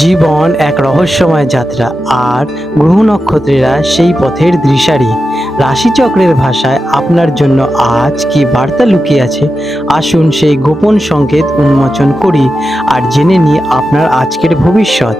জীবন এক রহস্যময় যাত্রা, আর গ্রহ নক্ষত্রেরা সেই পথের দৃশারি। রাশিচক্রের ভাষায় আপনার জন্য আজ কি বার্তা লুকিয়ে আছে? আসুন সেই গোপন সংকেত উন্মোচন করি, আর জেনে নিই আপনার আজকের ভবিষ্যৎ।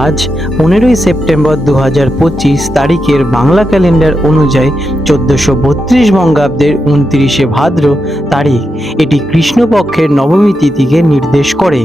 আজ পনেরোই সেপ্টেম্বর দু হাজার পঁচিশ তারিখের বাংলা ক্যালেন্ডার অনুযায়ী চোদ্দোশো বত্রিশ বঙ্গাব্দের উনত্রিশে ভাদ্র তারিখ এটি কৃষ্ণপক্ষের নবমী তিথিকে নির্দেশ করে।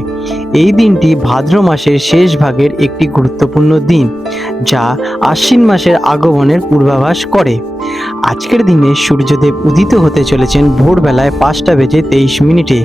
এই দিনটি ভাদ্র মাসের শেষ ভাগের একটি গুরুত্বপূর্ণ দিন, যা আশ্বিন মাসের আগমনের পূর্বাভাস করে। আজকের দিনে সূর্যদেব উদিত হতে চলেছেন ভোরবেলায় পাঁচটা বেজে তেইশ মিনিটে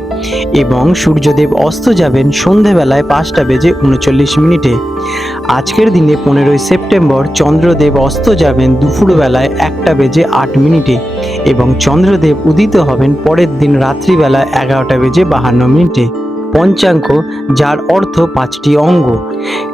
এবং সূর্যদেব অস্ত যাবেন সন্ধেবেলায় পাঁচটা বেজে উনচল্লিশ মিনিটে। আজকের দিনে পনেরোই সেপ্টেম্বর চন্দ্রদেব অস্ত যাবেন দুপুরবেলায় একটা বেজে আট মিনিটে এবং চন্দ্রদেব উদিত হবেন পরের দিন রাত্রিবেলা এগারোটা বেজে বাহান্ন মিনিটে। পঞ্চাঙ্গ, যার অর্থ পাঁচটি অঙ্গ।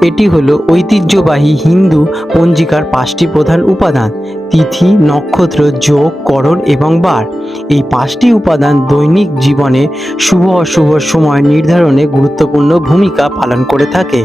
এটি হলো ঐতিহ্যবাহী হিন্দু পঞ্জিকার পাঁচটি প্রধান উপাদান, তিথি, নক্ষত্র, যোগ, করণ এবং বার। এই পাঁচটি উপাদান দৈনিক জীবনে শুভ অশুভ সময় নির্ধারণে গুরুত্বপূর্ণ ভূমিকা পালন করে থাকে।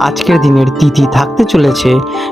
আজকের দিনের তিথি থাকতে চলেছে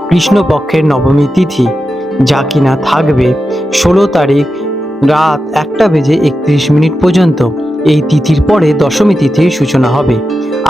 কৃষ্ণপক্ষের নবমী তিথি, যা কিনা থাকবে ষোলো তারিখ রাত একটা বেজে একত্রিশ মিনিট পর্যন্ত। এই তিথির পরে দশমী তিথির সূচনা হবে।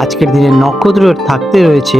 আজকের দিনের নক্ষত্র থাকতে রয়েছে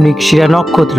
মৃগশিরা নক্ষত্র,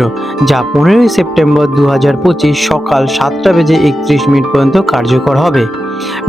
যা পনেরোই সেপ্টেম্বর দু হাজার পঁচিশ সকাল সাতটা বেজে একত্রিশ মিনিট পর্যন্ত কার্যকর হবে।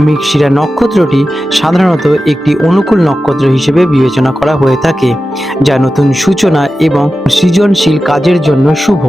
মৃগশিরা নক্ষত্রটি সাধারণত একটি অনুকূল নক্ষত্র হিসেবে বিবেচনা করা হয়ে থাকে, যা নতুন সূচনা এবং সৃজনশীল কাজের জন্য শুভ।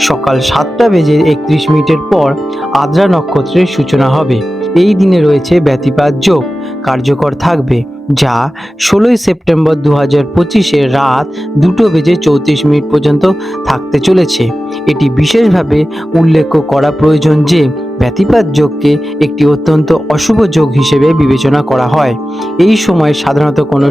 সকাল সাতটা বেজে একত্রিশ মিনিটের পর আদ্রা নক্ষত্রের সূচনা হবে। এই দিনে রয়েছে ব্যতিপাত যোগ। কার্যকর থাকবে যা ষোলোই সেপ্টেম্বর দু হাজার পঁচিশে রাত দুটো বেজে চৌত্রিশ মিনিট পর্যন্ত থাকতে চলেছে। এটি বিশেষভাবে উল্লেখ করা প্রয়োজন যে ব্যতিপাত যোগকে একটি অত্যন্ত অশুভ যোগ হিসেবে বিবেচনা করা হয়। এই সময় সাধারণত কোনো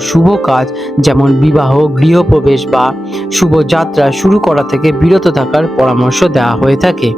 শুভ কাজ, যেমন বিবাহ, গৃহপ্রবেশ বা শুভ যাত্রা শুরু করা থেকে বিরত থাকার পরামর্শ দেওয়া হয়ে থাকে।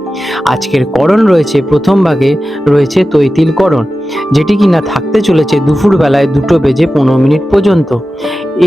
আজকের করণ রয়েছে প্রথম ভাগে রয়েছে তৈতিল করণ যেটি কিনা থাকতে চলেছে দুপুর বেলায় দুটো বেজে পনেরো মিনিট পর্যন্ত।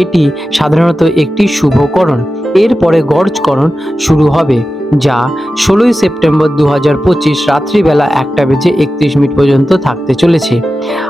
এটি সাধারণত একটি শুভকরণ এরপরে গর্জকরণ শুরু হবে। যা ষোলোই সেপ্টেম্বর দু হাজার পঁচিশ রাত্রিবেলা একটা বেজে একত্রিশ মিনিট পর্যন্ত থাকতে চলেছে।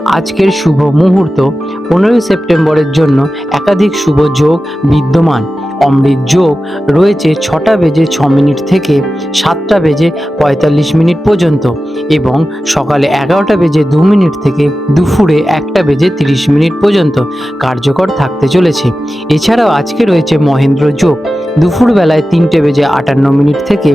আজকের শুভ মুহূর্ত পনেরোই সেপ্টেম্বরের জন্য একাধিক শুভ যোগ বিদ্যমান। অমৃত যোগ রয়েছে ছটা বেজে ছ মিনিট থেকে সাতটা বেজে পঁয়তাল্লিশ মিনিট পর্যন্ত এবং সকালে এগারোটা বেজে দু মিনিট থেকে দুপুরে একটা বেজে তিরিশ মিনিট পর্যন্ত কার্যকর থাকতে চলেছে। এছাড়াও আজকে রয়েছে মহেন্দ্র যোগ। দুপুরবেলায় তিনটে বেজে আটান্ন মিনিট থেকে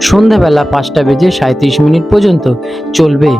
সন্ধ্যাবেলা পাঁচটা বেজে সাঁত্রিশ মিনিট পর্যন্ত চলবে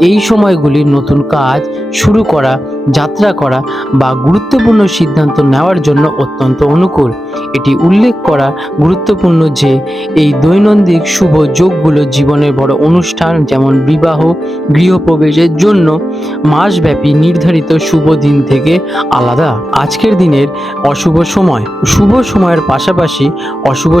এই সময়গুলি নতুন কাজ শুরু করা, যাত্রা করা বা গুরুত্বপূর্ণ সিদ্ধান্ত নেওয়ার জন্য অত্যন্ত অনুকূল। এটি উল্লেখ করা গুরুত্বপূর্ণ যে, এই দৈনন্দিন শুভ যোগগুলো জীবনের বড় অনুষ্ঠান যেমন বিবাহ, গৃহপ্রবেশের জন্য মাসব্যাপী নির্ধারিত শুভ দিন থেকে আলাদা। আজকের দিনের অশুভ সময়। শুভ সময়ের পাশাপাশি অশুভ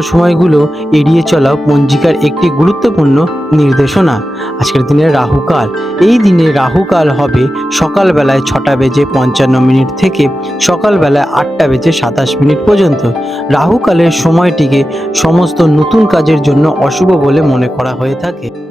সময়গুলো এড়িয়ে চলা পঞ্জিকার একটি গুরুত্বপূর্ণ নির্দেশনা। আজকের দিনের রাহুকাল এই দিনে রাহুকাল হবে সকালবেলায় ছটা বেজে পঞ্চান্ন মিনিট থেকে সকালবেলায় আটটা বেজে সাতাশ মিনিট পর্যন্ত। রাহুকালের সময়টিকে সমস্ত নতুন কাজের জন্য অশুভ বলে মনে করা হয়ে থাকে।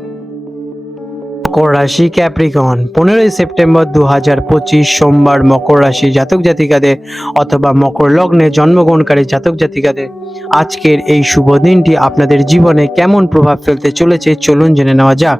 মকর রাশি ক্যাপ্রিকন পনেরোই সেপ্টেম্বর দু হাজার পঁচিশ সোমবার মকর রাশি জাতক জাতিকাদের অথবা মকর লগ্নে জন্মগ্রহণকারী জাতক জাতিকাদের আজকের এই শুভ দিনটি আপনাদের জীবনে কেমন প্রভাব ফেলতে চলেছে চলুন জেনে নেওয়া যাক।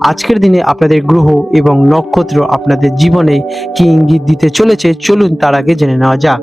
আজকের দিনে আপনাদের গ্রহ এবং নক্ষত্র আপনাদের জীবনে কি ইঙ্গিত দিতে চলেছে চলুন তার আগে জেনে নেওয়া যাক।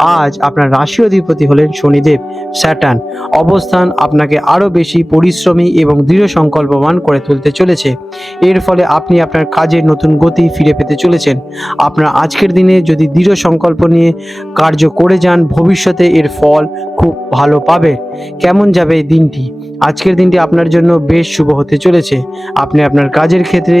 আজ আপনার রাশি অধিপতি হলেন শনিদেব, স্যাটার্ন। অবস্থান আপনাকে আরও বেশি পরিশ্রমী এবং দৃঢ় সংকল্পবান করে তুলতে চলেছে। এর ফলে আপনি আপনার কাজের নতুন গতি ফিরে পেতে চলেছেন। আপনার আজকের দিনে যদি দৃঢ় সংকল্প নিয়ে কার্য করে যান, ভবিষ্যতে এর ফল খুব ভালো পাবে। কেমন যাবে এই দিনটি? আজকের দিনটি আপনার জন্য বেশ শুভ হতে চলেছে। আপনি আপনার কাজের ক্ষেত্রে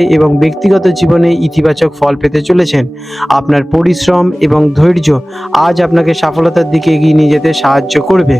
এবং ব্যক্তিগত জীবনে ইতিবাচক ফল পেতে চলেছেন। আপনার পরিশ্রম এবং ধৈর্য আজ আপনাকে সফলতার দিকে এগিয়ে নিয়ে যেতে সাহায্য করবে।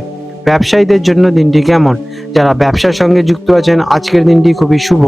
ব্যবসায়ীদের জন্য দিনটি কেমন? যারা ব্যবসার সঙ্গে যুক্ত আছেন, আজকের দিনটি খুবই শুভ।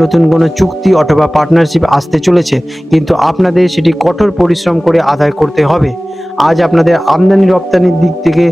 নতুন কোনো চুক্তি অথবা পার্টনারশিপ আসতে চলেছে, কিন্তু আপনাদের সেটি কঠোর পরিশ্রম করে আদায় করতে হবে। আজ আপনাদের আমদানি রপ্তানির দিক থেকে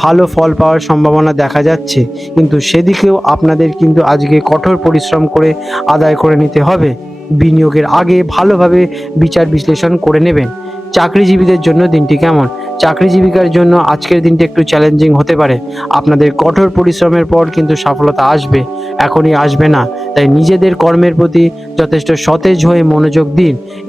ভালো ফল পাওয়ার সম্ভাবনা দেখা যাচ্ছে, কিন্তু সেদিকেও আপনাদের কিন্তু আজকে কঠোর পরিশ্রম করে আদায় করে নিতে হবে। বিনিয়োগের আগে ভালোভাবে বিচার বিশ্লেষণ করে নেবেন। চাকরিজীবীদের জন্য দিনটি কেমন? চাকরিজীবিকার জন্য আজকের দিনটি একটু চ্যালেঞ্জিং হতে পারে। আপনাদের কঠোর পরিশ্রমের পর কিন্তু সফলতা আসবে, এখনই আসবে না। তাই নিজেদের কর্মের প্রতি যথেষ্ট সতেজ হয়ে মনোযোগ দিন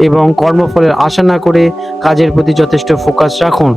এবং কর্মফলের আশা না করে কাজের প্রতি যথেষ্ট ফোকাস রাখুন।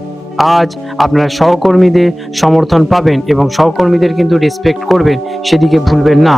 আজ আপনারা সহকর্মীদের সমর্থন পাবেন এবং সহকর্মীদের কিন্তু রেসপেক্ট করবেন, সেদিকে ভুলবেন না।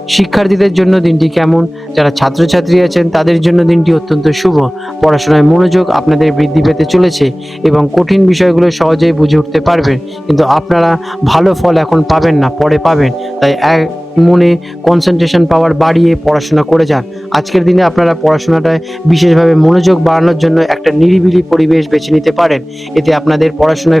শিক্ষার্থীদের জন্য দিনটি কেমন? যারা ছাত্রছাত্রী আছেন, তাদের জন্য দিনটি অত্যন্ত শুভ। পড়াশোনায় মনোযোগ আপনাদের বৃদ্ধি পেতে চলেছে এবং কঠিন বিষয়গুলো সহজেই বুঝে উঠতে পারবেন। কিন্তু আপনারা ভালো ফল এখন পাবেন না, পরে পাবেন। তাই এক মনে কনসেন্ট্রেশন পাওয়ার বাড়িয়ে পড়াশোনা করে যান। আজকের দিনে আপনারা পড়াশোনাটায় বিশেষভাবে মনোযোগ বাড়ানোর জন্য একটা নিরিবিলি পরিবেশ বেছে নিতে পারেন। এতে আপনাদের পড়াশোনায়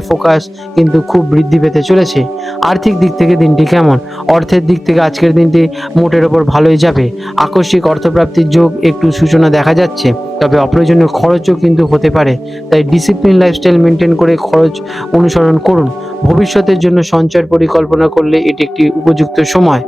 ফোকাস কিন্তু খুব বৃদ্ধি পেতে চলেছে। আর্থিক দিক থেকে দিনটি কেমন? অর্থের দিক থেকে আজকের দিনটি মোটের ওপর ভালোই যাবে। আকস্মিক অর্থপ্রাপ্তির যোগ একটু সূচনা দেখা যাচ্ছে। তবে অপ্রয়োজনীয় খরচও কিন্তু হতে পারে। তাই ডিসিপ্লিন লাইফস্টাইল মেনটেন করে খরচ অনুসরণ করুন। ভবিষ্যতের জন্য সঞ্চয়ের পরিকল্পনা করলে এটি একটি উপযুক্ত সময়।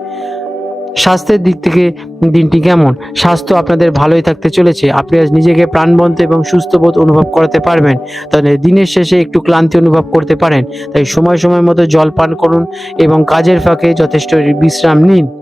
স্বাস্থ্যের দিক থেকে দিনটি কেমন? স্বাস্থ্য আপনাদের ভালোই থাকতে চলেছে। আপনি আজ নিজেকে প্রাণবন্ত এবং সুস্থ বোধ অনুভব করাতে পারবেন। তাহলে দিনের শেষে একটু ক্লান্তি অনুভব করতে পারেন। তাই সময় সময় মতো জল পান করুন এবং কাজের ফাঁকে যথেষ্ট বিশ্রাম নিন।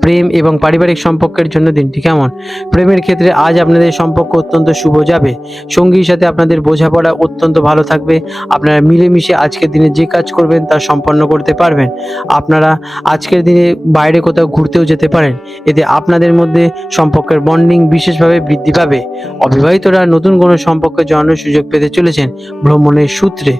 প্রেম এবং পারিবারিক সম্পর্কের জন্য দিনটি কেমন? প্রেমের ক্ষেত্রে আজ আপনাদের সম্পর্ক অত্যন্ত শুভ যাবে। সঙ্গীর সাথে আপনাদের বোঝাপড়া অত্যন্ত ভালো থাকবে। আপনারা মিলেমিশে আজকের দিনে যে কাজ করবেন তা সম্পন্ন করতে পারবেন। আপনারা আজকের দিনে বাইরে কোথাও ঘুরতেও যেতে পারেন। এতে আপনাদের মধ্যে সম্পর্কের বন্ডিং বিশেষভাবে বৃদ্ধি পাবে। অবিবাহিতরা নতুন কোনো সম্পর্কে জড়ানোর সুযোগ পেতে চলেছেন ভ্রমণের সূত্রে।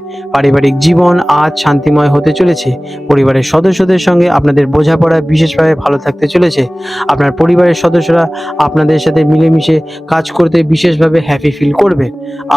পারিবারিক জীবন আজ শান্তিময় হতে চলেছে। পরিবারের সদস্যদের সঙ্গে আপনাদের বোঝাপড়া বিশেষভাবে ভালো থাকতে চলেছে। আপনার পরিবারের সদস্যরা আপনাদের সাথে মিলেমিশে কাজ করতে বিশেষভাবে হ্যাপি ফিল করবে।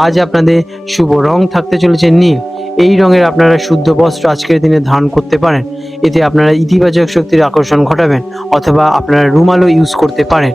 আজ আপনাদের শুভ রং থাকতে চলেছে নীল। এই রঙের আপনারা শুদ্ধ বস্ত্র আজকের দিনে ধারণ করতে পারেন। এতে আপনারা ইতিবাচক শক্তির আকর্ষণ ঘটাবেন অথবা আপনারা রুমালও ইউজ করতে পারেন।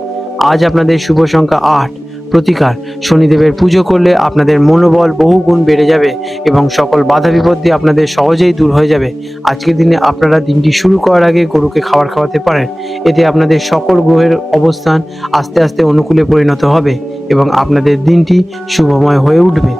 আজ আপনাদের শুভ সংখ্যা আট। প্রতিকার। শনিদেবের পুজো করলে আপনাদের মনোবল বহু গুণ বেড়ে যাবে এবং সকল বাধা বিপত্তি আপনাদের সহজেই দূর হয়ে যাবে। আজকের দিনে আপনারা দিনটি শুরু করার আগে গরুকে খাবার খাওয়াতে পারেন। এতে আপনাদের সকল গ্রহের অবস্থান আস্তে আস্তে অনুকূলে পরিণত হবে এবং আপনাদের দিনটি শুভময় হয়ে উঠবে।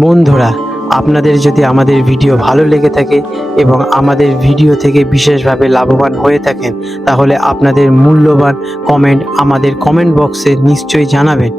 বন্ধুরা আপনাদের যদি আমাদের ভিডিও ভালো লেগে থাকে এবং আমাদের ভিডিও থেকে বিশেষভাবে লাভবান হয়ে থাকেন, তাহলে আপনাদের মূল্যবান কমেন্ট আমাদের কমেন্ট বক্সে নিশ্চয়ই জানাবেন।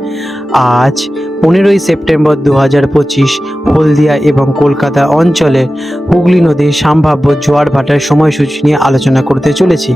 আজ পনেরোই সেপ্টেম্বর দু হাজার পঁচিশ হলদিয়া এবং কলকাতা অঞ্চলের হুগলি নদীর সম্ভাব্য জোয়ার ভাটার সময়সূচি নিয়ে আলোচনা করতে চলেছি।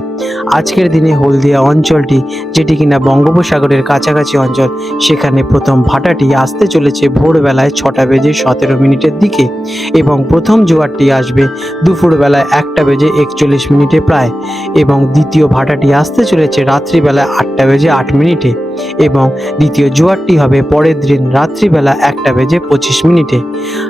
আজকের দিনে হলদিয়া অঞ্চলটি, যেটি কিনা বঙ্গোপসাগরের কাছাকাছি অঞ্চল, সেখানে প্রথম ভাটাটি আসতে চলেছে ভোরবেলায় ছটা বেজে সতেরো মিনিটের দিকে এবং প্রথম জোয়ারটি আসবে দুপুরবেলায় একটা বেজে একচল্লিশ মিনিটে প্রায় এবং দ্বিতীয় ভাটাটি আসতে চলেছে রাত্রিবেলায় আটটা বেজে আট মিনিটে। এবং দ্বিতীয় জোয়ারটি হবে পরের দিন রাত্রিবেলা একটা বেজে পঁচিশ মিনিটে।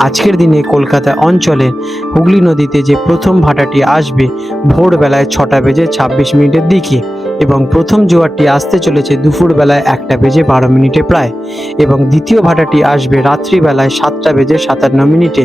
আজকের দিনে কলকাতা অঞ্চলের হুগলি নদীতে যে প্রথম ভাটাটি আসবে ভোরবেলায় ছটা বেজে ছাব্বিশ মিনিটের দিকে এবং প্রথম জোয়ারটি আসতে চলেছে দুপুরবেলায় একটা বেজে বারো মিনিটে প্রায় এবং দ্বিতীয় ভাটাটি আসবে রাত্রিবেলায় সাতটা বেজে সাতান্ন মিনিটে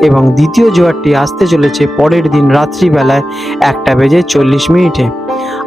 এবং দ্বিতীয় জোয়ারটি আসতে চলেছে পরের দিন রাত্রিবেলায় একটা বেজে চল্লিশ মিনিটে।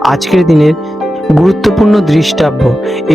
আজকের দিনের গুরুত্বপূর্ণ দৃষ্টাব্য।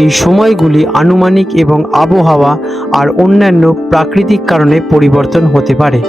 এই সময়গুলি আনুমানিক এবং আবহাওয়া আর অন্যান্য প্রাকৃতিক কারণে পরিবর্তন হতে পারে।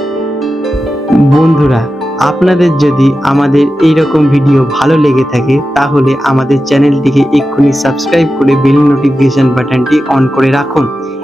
বন্ধুরা, আপনাদের যদি আমাদের এই রকম ভিডিও ভালো লেগে থাকে, তাহলে আমাদের চ্যানেলটিকে এক্ষুনি সাবস্ক্রাইব করে বেল নোটিফিকেশন বাটনটি অন করে রাখুন।